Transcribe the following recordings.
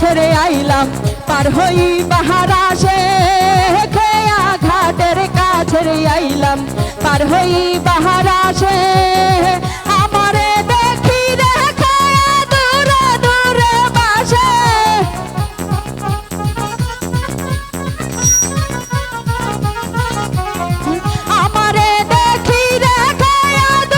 ছেড়ে আইলাম। পার হই বাহারা সে ঘাটের কাছে আইলাম। পার হই বাহারা সে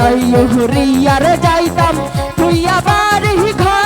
লইয়া ঘুরিয়ার যাইতাম। তুই আবার ঘর